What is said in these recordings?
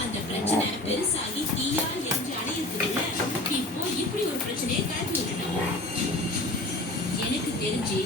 அந்த பிரச்சனை பெருசாகி தீயா எரிஞ்சு அடையிறதுக்குள்ள இப்போ இப்படி ஒரு பிரச்சனையை கிளப்பி விட்டுட்டாங்க. எனக்கு தெரிஞ்சு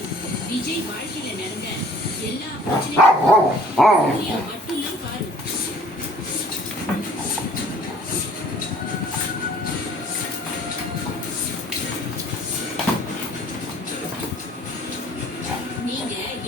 விஜய் வாழ்க்கையில நடந்த எல்லா பிரச்சனையும் சூர்யா மட்டும்தான் பாரு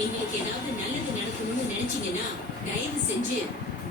எங்களுக்கு ஏதாவது நல்லது நடக்கணும்னு நினைச்சீங்கன்னா தயவு செஞ்சு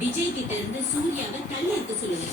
விஜய் கிட்ட இருந்து சூர்யாவை தள்ளி இருக்க சொல்லுங்க.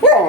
விஜயை